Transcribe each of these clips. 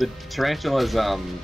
the tarantula's um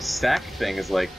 stack thing is like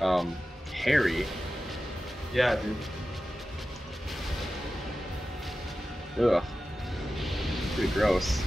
um hairy. Yeah, dude. Ugh. Pretty gross.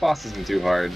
Boss isn't too hard.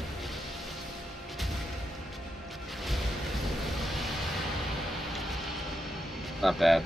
Not bad.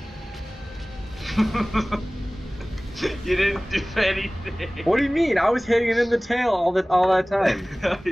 you didn't do anything. What do you mean? I was hitting it in the tail all that all that time.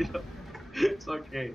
it's okay.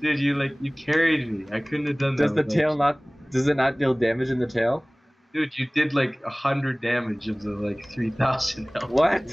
Dude, you like you carried me. I couldn't have done Does that. the tail you. not? Does it not deal damage in the tail? Dude, you did like a hundred damage of the like three thousand health. What?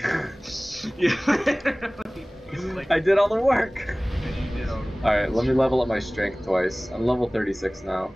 Like, I did all the work. you did all- All right, let me level up my strength twice. I'm level 36 now.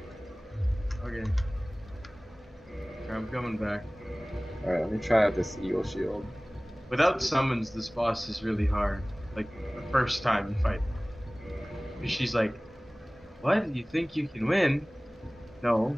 Okay. I'm coming back. All right, let me try out this eagle shield. Without summons, this boss is really hard. Like the first time you fight. She's like, "What? You think you can win? No."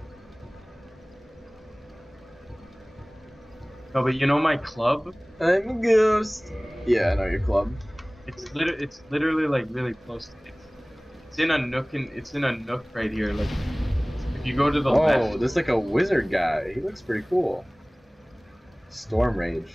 No, but you know my club? I'm a ghost. Yeah, I know your club. It's liter- It's literally like really close. To it. It's in a nook and it's in a nook right here. Like, if you go to the Oh, left, this is like a wizard guy. He looks pretty cool. Storm Rage.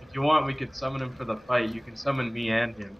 if you want, we could summon him for the fight. You can summon me and him.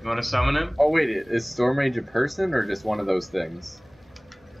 You want to summon him? Oh wait, is Storm Rage a person or just one of those things?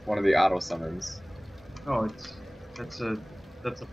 One of the auto summons. Oh, it's that's a that's a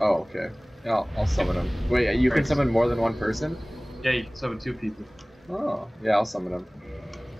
Oh, okay. Yeah, I'll, I'll summon him. Wait, you can summon more than one person? yeah. You can summon two people. Oh, yeah, I'll summon him.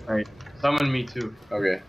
Alright, summon me too. Okay.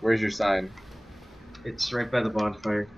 Where's your sign? It's right by the bonfire.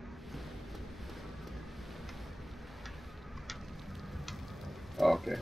Oh, okay.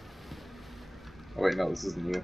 Oh wait, no, this isn't you.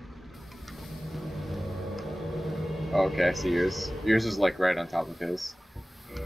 Oh, okay, I see yours. Yours is like right on top of his.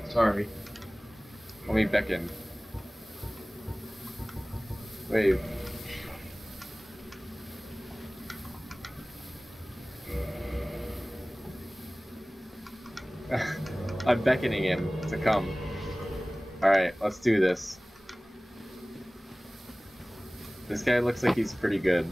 Sorry. Let me beckon. Wave. I'm beckoning him to come. Alright, let's do this. This guy looks like he's pretty good.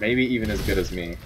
Maybe even as good as me.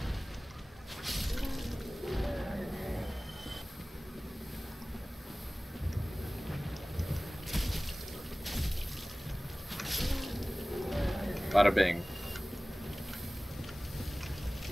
Bada bing.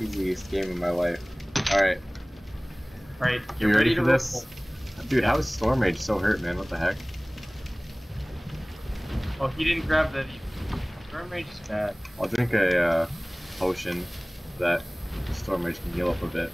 Easiest game of my life. Alright, Alright, you get ready, ready, for to this? Dude, how is Storm Rage so hurt, man? What the heck? roll. Oh, he didn't grab that. Storm Rage is bad. I'll drink a uh, potion that Storm Rage can heal up a bit.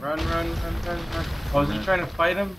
Run, run, run, run, run. Oh, is he Yeah. trying to fight him?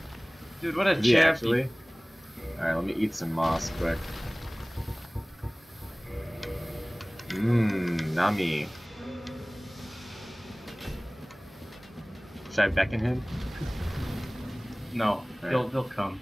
Dude, what a Did he champion. actually? Alright, let me eat some moss quick. Mmm, Nami. Should I beckon him? No, Alright. he'll he'll come.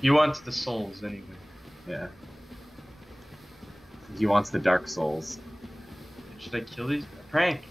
He wants the souls anyway. Yeah. He wants the Dark Souls. Should I kill these? Prank.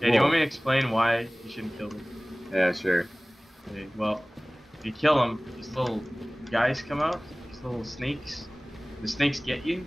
Yeah, do you want me to explain why you shouldn't kill them? Yeah, sure. Okay, well, if you kill them, these little guys come out, these little snakes. The snakes get you.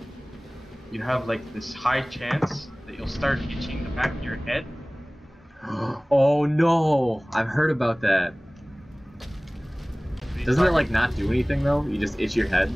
You have like this high chance that you'll start itching the back of your head. oh no! I've heard about that. Doesn't it like not do anything though? You just itch your head?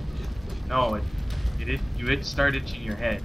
No, it, it, it you it start itching your head,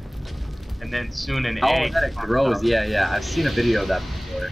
and then soon an Oh, egg. that it grows. Yeah, yeah. I've seen a video of that before.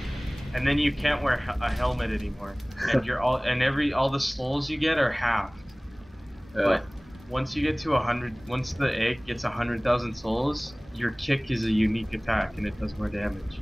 And then you can't wear a helmet anymore, and you're all and every all the souls you get are halved. Yeah. But once you get to a hundred, once the egg gets a hundred thousand souls, your kick is a unique attack and it does more damage.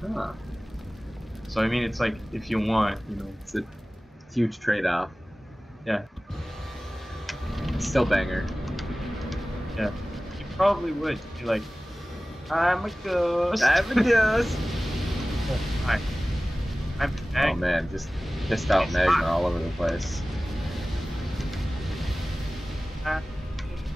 Huh. So I mean, it's like if you want, you know. It's a huge trade-off. Yeah. Still banger. Yeah. You probably would. You're like, I'm a ghost. I'm a ghost. Oh, hi. I'm Oh man, just pissed out It's magma hot. all over the place.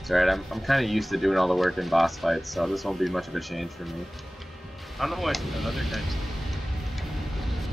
It's alright, I'm, I'm kind of used to doing all the work in boss fights, so this won't be much of a change for me. I don't know what the other guys.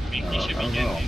I mean, oh, he should be don't getting know.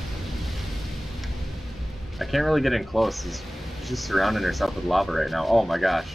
I can't really get in close. She's, she's just surrounding herself with lava right now. Oh my gosh.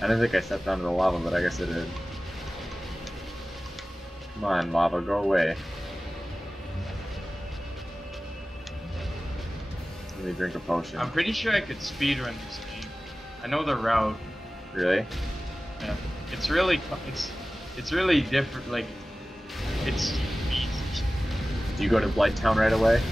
I didn't think I stepped onto the lava, but I guess I did. Come on, lava, go away. Let me drink a potion. I'm pretty sure I could speedrun this game. I know the route. Really? Yeah. It's really, it's, it's really different. Like, it's easy. Do you go to Blighttown right away?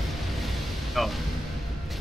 No.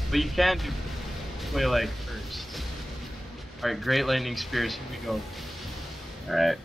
But you can do Twilight first. Alright, Great Lightning Spears, here we go. Alright.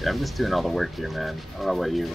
Yeah, I'm just doing all the work here, man. I don't know about you.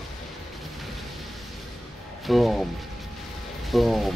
Boom. Boom.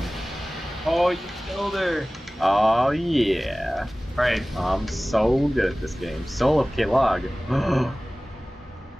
Oh, you killed her! Oh yeah. Alright, I'm so good at this game. Soul of Quelaag.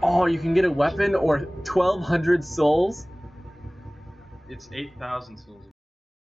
oh, you can get a weapon or 1,200 souls? it's 8,000 souls.